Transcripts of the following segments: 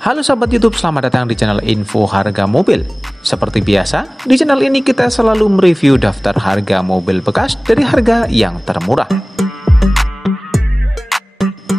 Halo sahabat YouTube, selamat datang di channel Info Harga Mobil. Seperti biasa, di channel ini kita selalu mereview daftar harga mobil bekas dari harga yang termurah.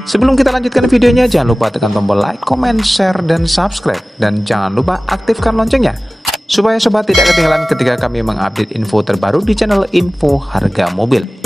Sebelum kita lanjutkan videonya, jangan lupa tekan tombol like, comment, share, dan subscribe. Dan jangan lupa aktifkan loncengnya, supaya sobat tidak ketinggalan ketika kami mengupdate info terbaru di channel Info Harga Mobil.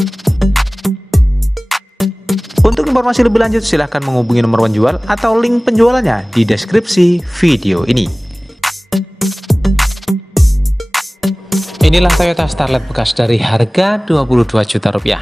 Informasi lebih lanjut silahkan menghubungi nomor penjual atau link penjualannya di deskripsi video ini. Inilah Toyota Starlet bekas dari harga 22 juta rupiah.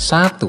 Satu,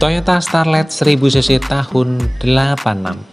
Toyota Starlet 1000cc tahun 86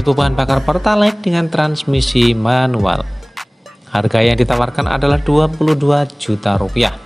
bahan bakar Pertalite dengan transmisi manual. Harga yang ditawarkan adalah 22 juta rupiah.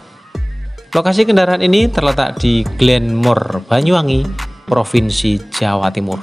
Lokasi kendaraan ini terletak di Glenmore, Banyuwangi, Provinsi Jawa Timur.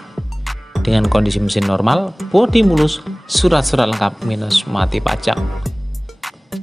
Dengan kondisi mesin normal, bodi mulus, surat-surat lengkap minus mati pajak.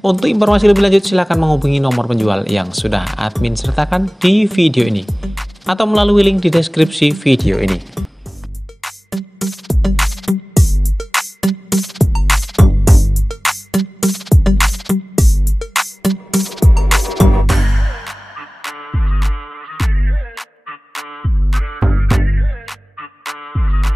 Untuk informasi lebih lanjut silakan menghubungi nomor penjual yang sudah admin sertakan di video ini atau melalui link di deskripsi video ini.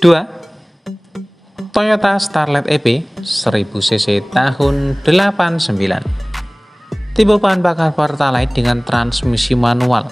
2. Toyota Starlet EP 1000cc tahun 89 Tipe bahan bakar Pertalite dengan transmisi manual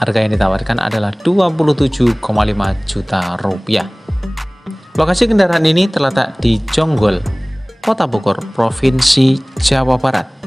Harga yang ditawarkan adalah 27,5 juta rupiah Lokasi kendaraan ini terletak di Jonggol, Kota Bogor, Provinsi Jawa Barat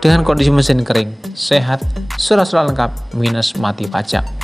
dengan kondisi mesin kering, sehat, surat-surat lengkap, minus mati pajak.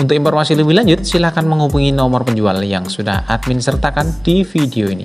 Untuk informasi lebih lanjut, silahkan menghubungi nomor penjual yang sudah admin sertakan di video ini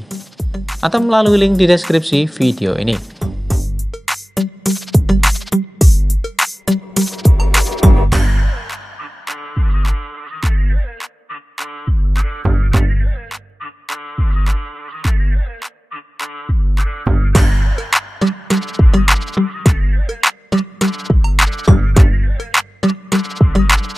atau melalui link di deskripsi video ini.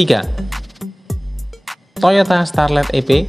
3. Toyota Starlet EP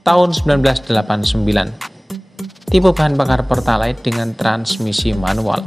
tahun 1989 tipe bahan bakar Pertalite dengan transmisi manual.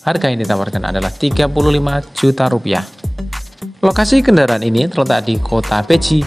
Harga yang ditawarkan adalah 35 juta rupiah. Lokasi kendaraan ini terletak di kota Beji,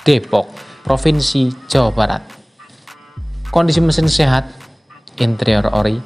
Depok, Provinsi Jawa Barat. Kondisi mesin sehat interior ori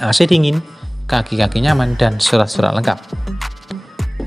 AC dingin kaki-kaki nyaman dan surat-surat lengkap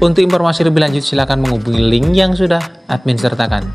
untuk informasi lebih lanjut silakan menghubungi link yang sudah admin sertakan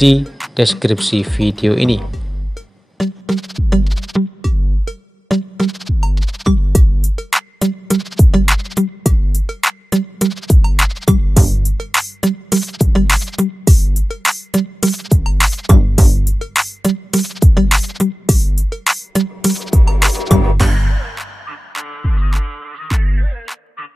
di deskripsi video ini.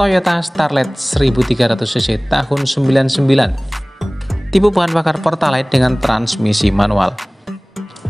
Toyota Starlet 1300cc tahun 99 tipe bahan bakar Pertalite dengan transmisi manual.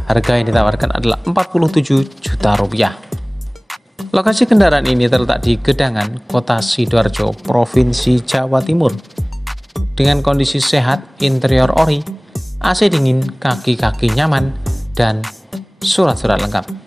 Harga yang ditawarkan adalah 47 juta rupiah. Lokasi kendaraan ini terletak di Gedangan, Kota Sidoarjo, Provinsi Jawa Timur. Dengan kondisi sehat, interior ori, AC dingin, kaki-kaki nyaman, dan surat-surat lengkap.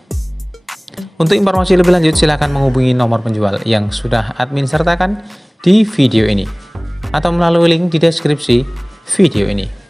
Untuk informasi lebih lanjut silakan menghubungi nomor penjual yang sudah admin sertakan di video ini atau melalui link di deskripsi video ini.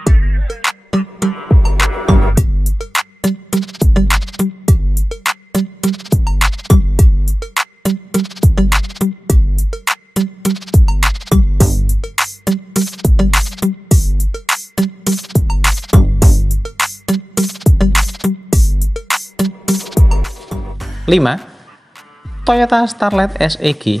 5. Toyota Starlet SEG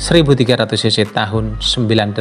1300cc tahun 98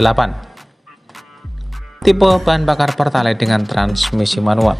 Tipe bahan bakar Pertalite dengan transmisi manual.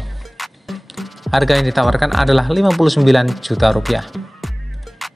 Harga yang ditawarkan adalah 59 juta rupiah.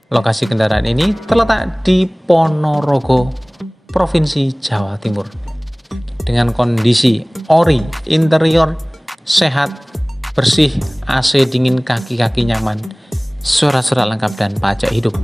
Lokasi kendaraan ini terletak di Ponorogo, Provinsi Jawa Timur. Dengan kondisi ori, interior sehat, bersih, AC dingin, kaki-kaki nyaman, surat-surat lengkap dan pajak hidup.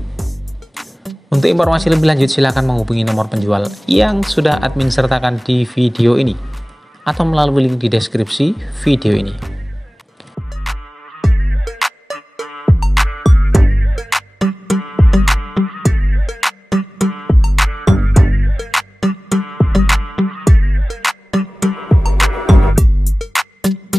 Untuk informasi lebih lanjut silakan menghubungi nomor penjual yang sudah admin sertakan di video ini atau melalui link di deskripsi video ini.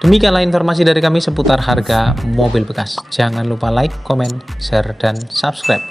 Demikianlah informasi dari kami seputar harga mobil bekas. Jangan lupa like, comment, share, dan subscribe.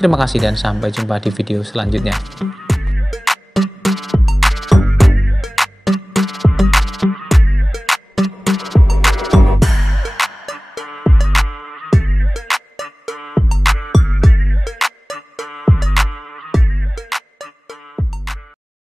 Terima kasih dan sampai jumpa di video selanjutnya.